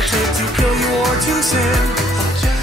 take to kill you or to sin?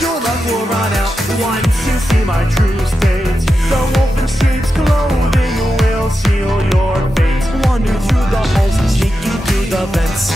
Your luck will run out once you see my true state. The wolf in sheep's clothing will seal your fate. Wander through the halls, sneaking through the vents.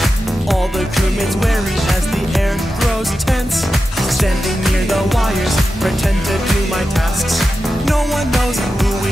All the crewmates wary as the air grows tense. Standing near the wires, pretend to do my tasks. No one knows who we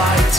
light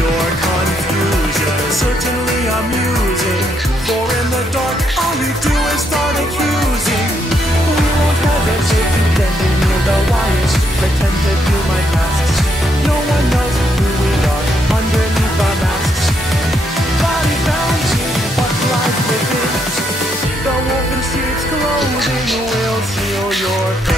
your confusion. Certainly amusing, for in the dark all you do.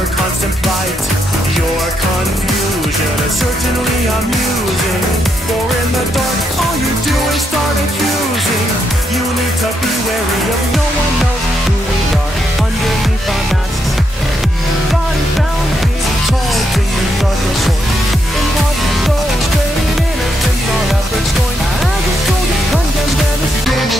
your constant plight, your confidence.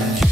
Bye.